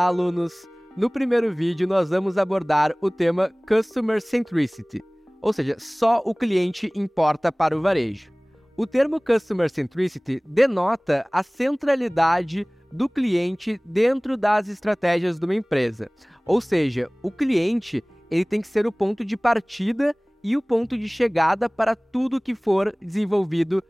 Olá, alunos! No primeiro vídeo, nós vamos abordar o tema Customer Centricity, ou seja, só o cliente importa para o varejo. O termo Customer Centricity denota a centralidade do cliente dentro das estratégias de uma empresa. Ou seja, o cliente ele tem que ser o ponto de partida e o ponto de chegada para tudo que for desenvolvido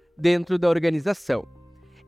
dentro da organização.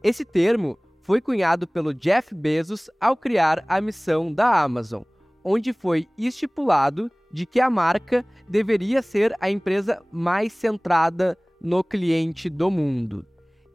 Esse termo foi cunhado pelo Jeff Bezos ao criar a missão da Amazon, onde foi estipulado de que a marca deveria ser a empresa mais centrada no cliente do mundo.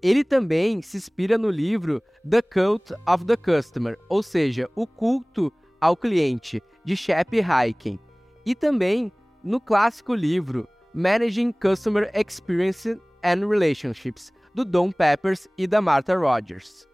Ele também se inspira no livro The Cult of the Customer, ou seja, o culto ao cliente, de Shep Hyken, e também no clássico livro Managing Customer Experience and Relationships, do Don Peppers e da Martha Rogers.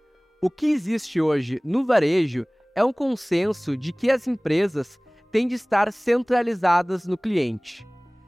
O que existe hoje no varejo é um consenso de que as empresas têm de estar centralizadas no cliente.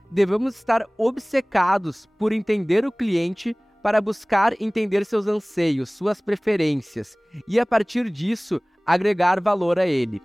Devemos estar obcecados por entender o cliente para buscar entender seus anseios, suas preferências e, a partir disso, agregar valor a ele.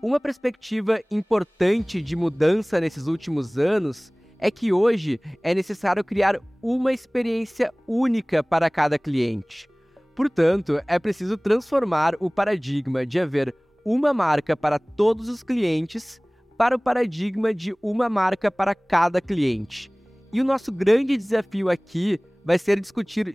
Uma perspectiva importante de mudança nesses últimos anos é que hoje é necessário criar uma experiência única para cada cliente. Portanto, é preciso transformar o paradigma de haver uma marca para todos os clientes para o paradigma de uma marca para cada cliente. E o nosso grande desafio aqui vai ser discutir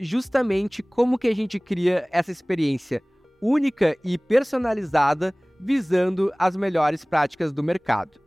justamente como que a gente cria essa experiência única e personalizada visando as melhores práticas do mercado.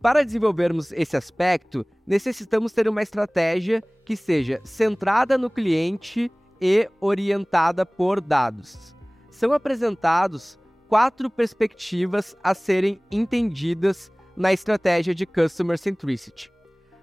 Para desenvolvermos esse aspecto, necessitamos ter uma estratégia que seja centrada no cliente e orientada por dados. São apresentados quatro perspectivas a serem entendidas na estratégia de Customer Centricity: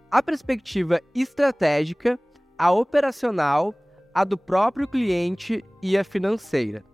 a perspectiva estratégica, a operacional, a do próprio cliente e a financeira.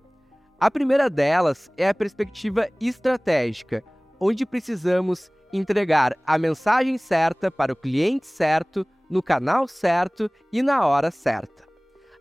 A primeira delas é a perspectiva estratégica, onde precisamos entregar a mensagem certa para o cliente certo, no canal certo e na hora certa.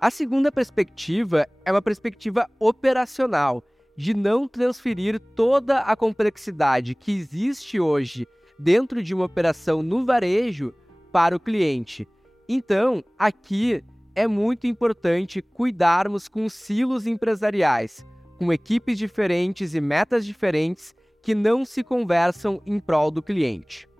A segunda perspectiva é uma perspectiva operacional, de não transferir toda a complexidade que existe hoje dentro de uma operação no varejo para o cliente. Então, aqui é muito importante cuidarmos com silos empresariais, com equipes diferentes e metas diferentes que não se conversam em prol do cliente.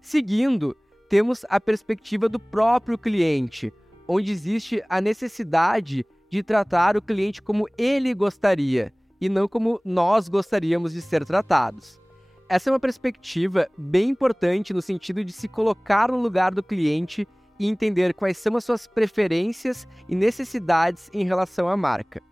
Seguindo, temos a perspectiva do próprio cliente, onde existe a necessidade de tratar o cliente como ele gostaria e não como nós gostaríamos de ser tratados. Essa é uma perspectiva bem importante no sentido de se colocar no lugar do cliente e entender quais são as suas preferências e necessidades em relação à marca.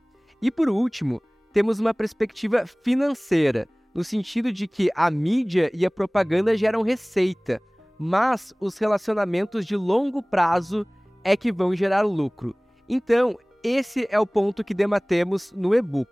E por último, temos uma perspectiva financeira, no sentido de que a mídia e a propaganda geram receita, mas os relacionamentos de longo prazo é que vão gerar lucro. Então, esse é o ponto que debatemos no e-book,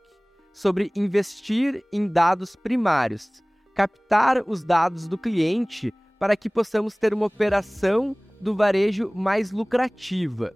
sobre investir em dados primários, captar os dados do cliente para que possamos ter uma operação do varejo mais lucrativa.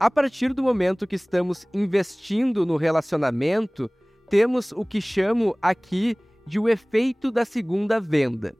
A partir do momento que estamos investindo no relacionamento, temos o que chamo aqui de o efeito da segunda venda.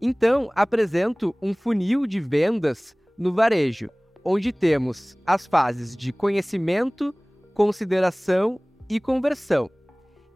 Então, apresento um funil de vendas no varejo, onde temos as fases de conhecimento, consideração e conversão.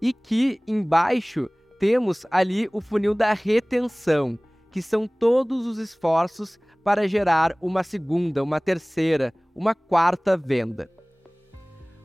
E que embaixo temos ali o funil da retenção, que são todos os esforços para gerar uma segunda, uma terceira, uma quarta venda.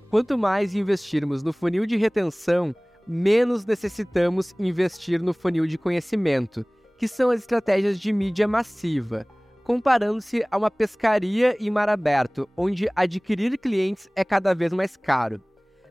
Quanto mais investirmos no funil de retenção, menos necessitamos investir no funil de conhecimento, que são as estratégias de mídia massiva, comparando-se a uma pescaria em mar aberto, onde adquirir clientes é cada vez mais caro.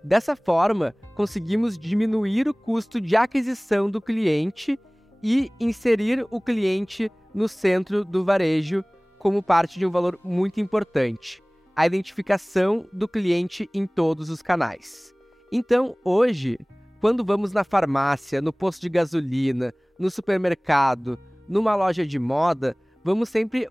Dessa forma, conseguimos diminuir o custo de aquisição do cliente e inserir o cliente no centro do varejo como parte de um valor muito importante: a identificação do cliente em todos os canais. Então, hoje, quando vamos na farmácia, no posto de gasolina, no supermercado, numa loja de moda, vamos sempre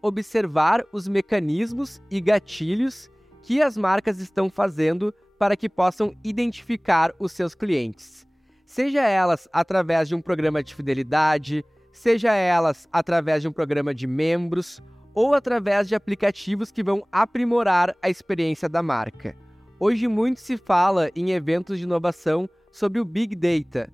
observar os mecanismos e gatilhos que as marcas estão fazendo para que possam identificar os seus clientes. seja elas através de um programa de fidelidade, seja elas através de um programa de membros ou através de aplicativos que vão aprimorar a experiência da marca. Hoje muito se fala em eventos de inovação sobre o Big Data,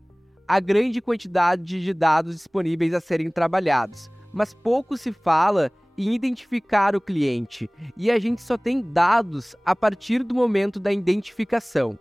a grande quantidade de dados disponíveis a serem trabalhados, mas pouco se fala em identificar o cliente, e a gente só tem dados a partir do momento da identificação.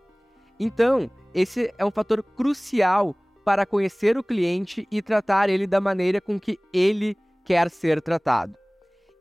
Então, esse é um fator crucial para conhecer o cliente e tratar ele da maneira com que ele quer ser tratado.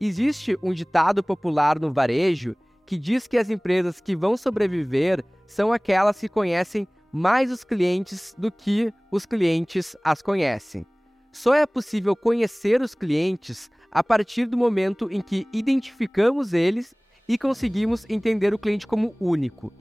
Existe um ditado popular no varejo que diz que as empresas que vão sobreviver são aquelas que conhecem mais os clientes do que os clientes as conhecem. Só é possível conhecer os clientes a partir do momento em que identificamos eles e conseguimos entender o cliente como único.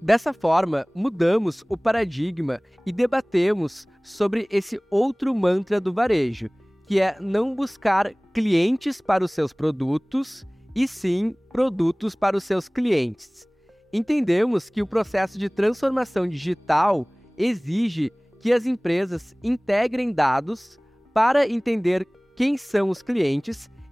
Dessa forma, mudamos o paradigma e debatemos sobre esse outro mantra do varejo, que é não buscar clientes para os seus produtos, e sim produtos para os seus clientes. Entendemos que o processo de transformação digital exige que as empresas integrem dados para entender quem são os clientes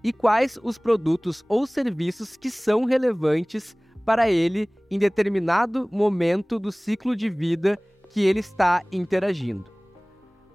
e quais os produtos ou serviços que são relevantes para ele em determinado momento do ciclo de vida que ele está interagindo.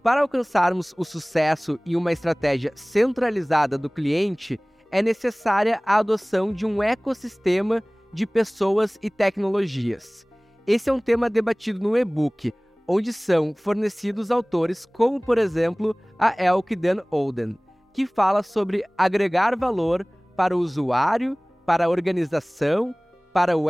Para alcançarmos o sucesso e uma estratégia centralizada do cliente, é necessária a adoção de um ecossistema de pessoas e tecnologias. Esse é um tema debatido no e-book, onde são fornecidos autores como, por exemplo, a Elke Den Olden, que fala sobre agregar valor para o usuário, para a organização, para o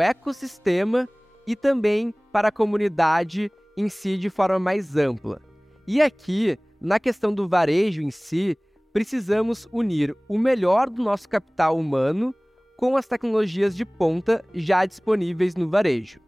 ecossistema e também para a comunidade em si de forma mais ampla. E aqui, na questão do varejo em si, precisamos unir o melhor do nosso capital humano com as tecnologias de ponta já disponíveis no varejo.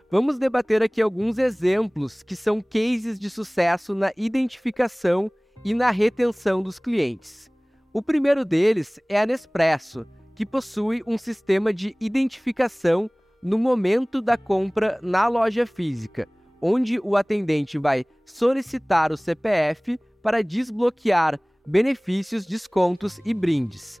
Vamos debater aqui alguns exemplos que são cases de sucesso na identificação e na retenção dos clientes. O primeiro deles é a Nespresso, que possui um sistema de identificação no momento da compra na loja física, onde o atendente vai solicitar o CPF para desbloquear benefícios, descontos e brindes.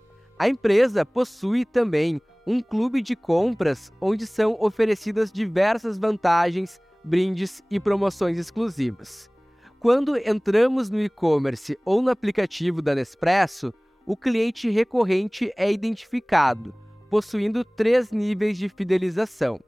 A empresa possui também um clube de compras onde são oferecidas diversas vantagens, brindes e promoções exclusivas. Quando entramos no e-commerce ou no aplicativo da Nespresso, o cliente recorrente é identificado, possuindo três níveis de fidelização.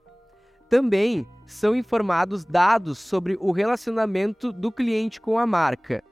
Também são informados dados sobre o relacionamento do cliente com a marca,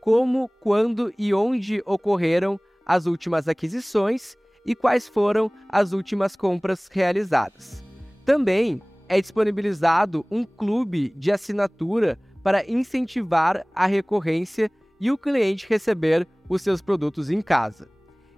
como, quando e onde ocorreram as últimas aquisições e quais foram as últimas compras realizadas. Também é disponibilizado um clube de assinatura para incentivar a recorrência e o cliente receber os seus produtos em casa.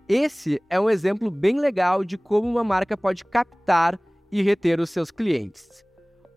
Esse é um exemplo bem legal de como uma marca pode captar e reter os seus clientes.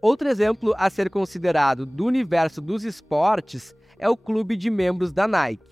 Outro exemplo a ser considerado do universo dos esportes é o clube de membros da Nike,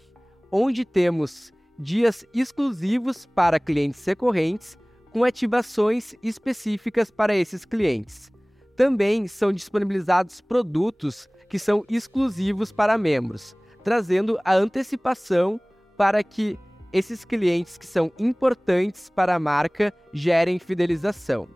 onde temos dias exclusivos para clientes recorrentes com ativações específicas para esses clientes. Também são disponibilizados produtos que são exclusivos para membros, trazendo a antecipação para que esses clientes que são importantes para a marca gerem fidelização.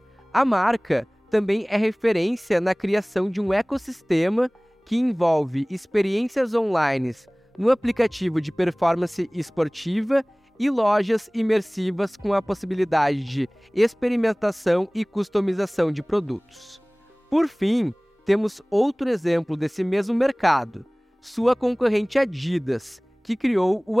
A marca também é referência na criação de um ecossistema que envolve experiências online no aplicativo de performance esportiva e lojas imersivas com a possibilidade de experimentação e customização de produtos. Por fim, temos outro exemplo desse mesmo mercado, sua concorrente Adidas, que criou o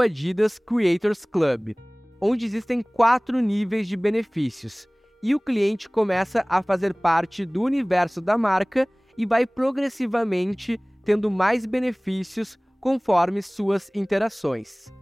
Adidas Creators Club, onde existem quatro níveis de benefícios, e o cliente começa a fazer parte do universo da marca e vai progressivamente tendo mais benefícios conforme suas interações.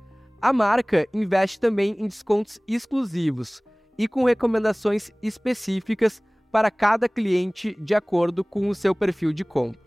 A marca investe também em descontos exclusivos e com recomendações específicas para cada cliente de acordo com o seu perfil de compra.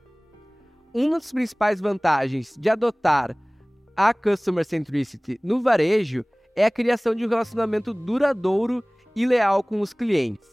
Uma das principais vantagens de adotar a Customer Centricity no varejo é a criação de um relacionamento duradouro e leal com os clientes.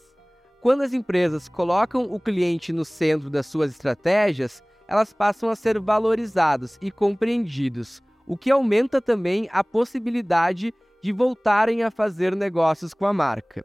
Quando as empresas colocam o cliente no centro das suas estratégias, elas passam a ser valorizados e compreendidos, o que aumenta também a possibilidade de voltarem a fazer negócios com a marca.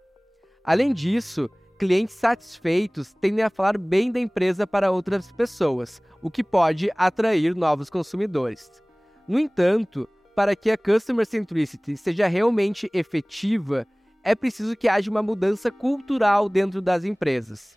Além disso, clientes satisfeitos tendem a falar bem da empresa para outras pessoas, o que pode atrair novos consumidores. No entanto, para que a Customer Centricity seja realmente efetiva, é preciso que haja uma mudança cultural dentro das empresas.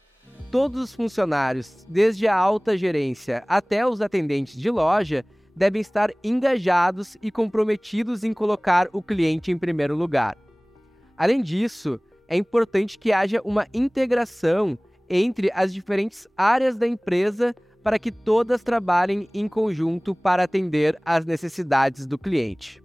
Todos os funcionários, desde a alta gerência até os atendentes de loja, devem estar engajados e comprometidos em colocar o cliente em primeiro lugar. Além disso, é importante que haja uma integração entre as diferentes áreas da empresa para que todas trabalhem em conjunto para atender às necessidades do cliente.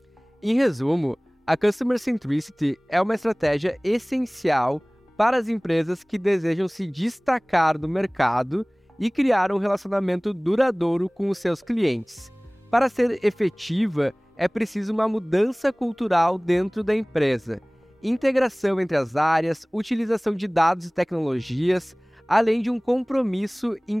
Em resumo, a Customer Centricity é uma estratégia essencial para as empresas que desejam se destacar do mercado e criar um relacionamento duradouro com os seus clientes. Para ser efetiva, é preciso uma mudança cultural dentro da empresa, integração entre as áreas, utilização de dados e tecnologias, além de um compromisso em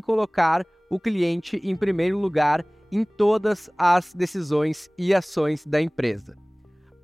colocar o cliente em primeiro lugar em todas as decisões e ações da empresa.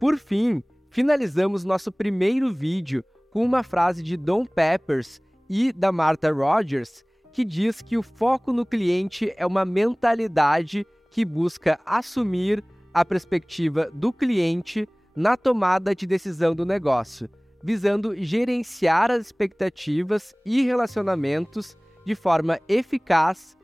Por fim, finalizamos nosso primeiro vídeo com uma frase de Don Peppers e da Martha Rogers, que diz que o foco no cliente é uma mentalidade que busca assumir a perspectiva do cliente na tomada de decisão do negócio, visando gerenciar as expectativas e relacionamentos de forma eficaz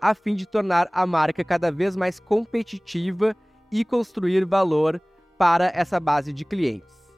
a fim de tornar a marca cada vez mais competitiva e construir valor para essa base de clientes.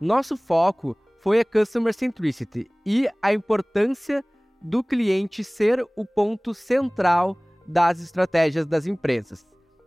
Nosso foco foi a Customer Centricity e a importância do cliente ser o ponto central das estratégias das empresas.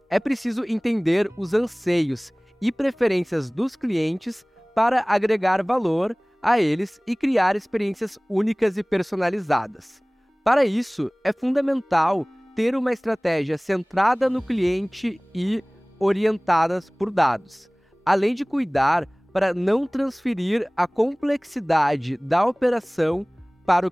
É preciso entender os anseios e preferências dos clientes para agregar valor a eles e criar experiências únicas e personalizadas. Para isso, é fundamental ter uma estratégia centrada no cliente e orientadas por dados, além de cuidar para não transferir a complexidade da operação para o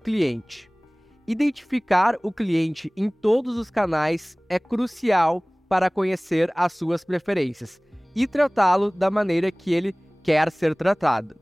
cliente. Identificar o cliente em todos os canais é crucial para conhecer as suas preferências e tratá-lo da maneira que ele quer ser tratado.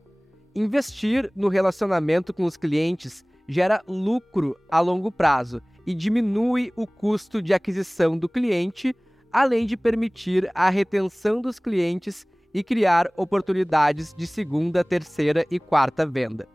Investir no relacionamento com os clientes gera lucro a longo prazo e diminui o custo de aquisição do cliente, além de permitir a retenção dos clientes e criar oportunidades de segunda, terceira e quarta venda.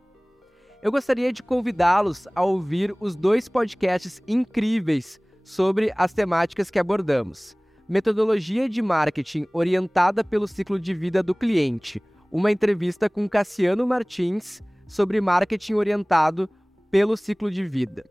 Eu gostaria de convidá-los a ouvir os dois podcasts incríveis sobre as temáticas que abordamos metodologia de marketing orientada pelo ciclo de vida do cliente, uma entrevista com Cassiano Martins sobre marketing orientado pelo ciclo de vida.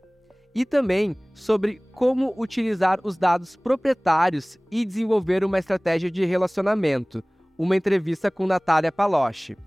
E também sobre como utilizar os dados proprietários e desenvolver uma estratégia de relacionamento, uma entrevista com Natália Paloche.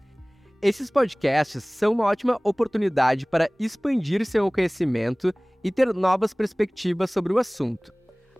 Esses podcasts são uma ótima oportunidade para expandir seu conhecimento e ter novas perspectivas sobre o assunto.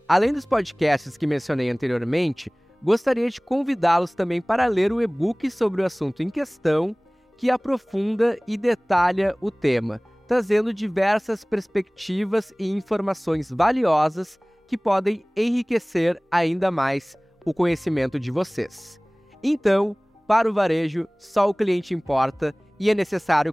Além dos podcasts que mencionei anteriormente, gostaria de convidá-los também para ler o e-book sobre o assunto em questão, que aprofunda e detalha o tema, trazendo diversas perspectivas e informações valiosas que podem enriquecer ainda mais o conhecimento de vocês. Então, para o varejo, só o cliente importa e é necessário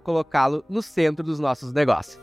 colocá-lo no centro dos nossos negócios.